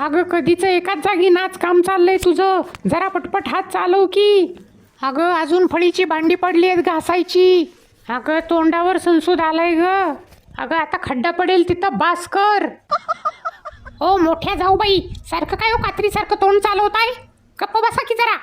अगं कधीच एकाच जागी नाच काम चाललंय तुझं. जरा पटपट हात चालव की. अगं अजून फळीची भांडी पडली आहेत घासायची. अगं तोंडावर संसूद आलाय ग. अगं आता खड्डा पडेल तिथं बास कर. ओ मोठ्या जाऊ बाई सारखं काय हो कात्रीसारखं तोंड चालवताय? गप्प बसा की जरा.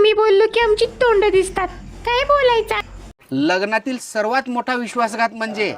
मी बोललो की आमची तोंड दिसतात. काय बोलायचं? लग्नातील सर्वात मोठा विश्वासघात म्हणजे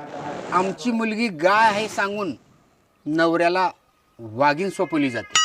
आमची मुलगी गाय आहे सांगून नवऱ्याला वाघीण सोपवली जाते.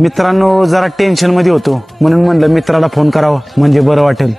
मित्रांनो जरा टेन्शनमध्ये होतो. म्हणून म्हणलं मित्राला फोन करावा म्हणजे बरं वाटेल.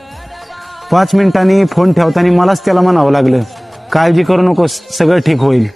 पाच मिनिटांनी फोन ठेवताना मलाच त्याला म्हणावं लागलं. काळजी करू नकोस सगळं ठीक होईल.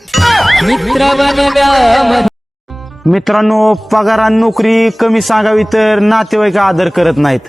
मित्रांनो पगार आणि नोकरी कमी सांगावी तर नातेवाईक आदर करत नाहीत.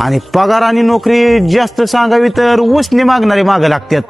आणि पगार आणि नोकरी जास्त सांगावी तर उसने मागणारे माग लागतात.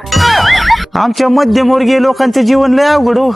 आमच्या मध्यमवर्गीय लोकांचं जीवन लय अवघड हो.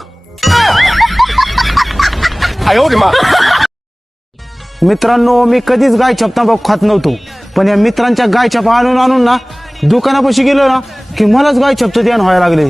मित्रांनो मी कधीच गाय तंबाखू खात नव्हतो. पण या मित्रांच्या गाय आणून आणून ना दुकानापाशी गेलो ना की मलाच गाय छापचं ध्यान व्हायला लागले.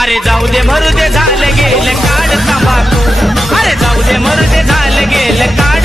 अरे जाऊ दे मरू दे झालं गेलं काढ तंबाखू. अरे जाऊ दे मरू दे झालं गेलं काढ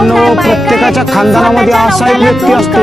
मित्रांनो प्रत्येकाच्या खानदानामध्ये असा एक व्यक्ती असतो.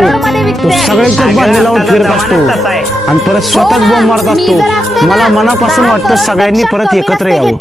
तो सगळ्यांच्याच बांधणी लावून फिरत असतो आणि परत स्वतःच बोंब मारत असतो. मला मनापासून वाटतं सगळ्यांनी परत एकत्र यावं.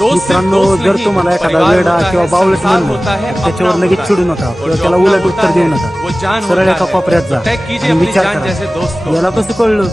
मित्रांनो जर तुम्हाला एखादा वेडा किंवा बावळट म्हणलं त्याच्यावर लगेच चिडू नका किंवा त्याला उलट उत्तर देऊ नका. सरळ एका कोपऱ्यात जा विचार करा. याला कसं कळलं?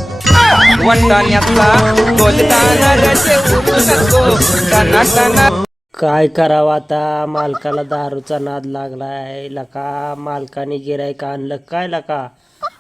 काय करावं आता? मालकाला दारूचा नाद लागलाय. लका मालकाने गिरायक आणलं. काय लका?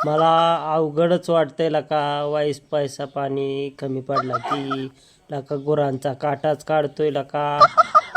मला अवघडच वाटतंय लका. वाईस पैसा पाणी कमी पडला की लका गुरांचा काटाच काढतोय लका.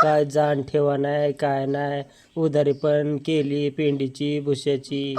काय जाण ठेवा नाही काय नाही. उधारी पण केली पेंडीची भुश्याची.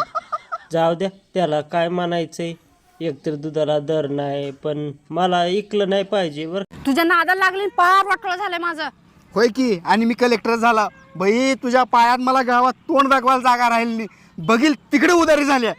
जाऊ द्या त्याला काय म्हणायचंय? एकतर दुधाला दर नाही पण मला ऐकलं नाही पाहिजे बरं तुझ्या नादाला लागली आणि पार वाटोळं झालंय माझं. होय की? आणि मी कलेक्टर झाला. बाई तुझ्या पायात मला गावात तोंड दाखवायला जागा राहिली नाही. बघील तिकडे उदारी झाल्या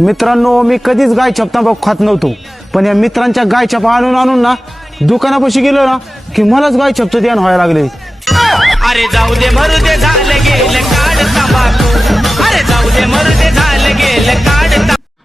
मित्रांनो मी कधीच गाय छाप खात नव्हतो. पण या मित्रांच्या गाय छाप आणून आणून ना दुकानापाशी गेलो ना की मलाच गाय छापचं ध्यान व्हायला लागले. अरे जाऊ दे मरू दे झालं गेलं काढ तंबाखू. जाऊ दे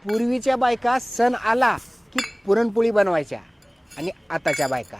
पूर्वीच्या बायका सण आला की पुरणपोळी बनवायच्या. आणि आताच्या बायका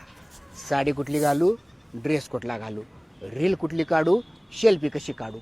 साडी कुठली घालू ड्रेस कुठला घालू रील कुठली काढू शेल्फी कशी काढू?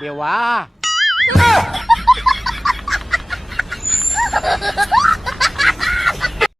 देवा!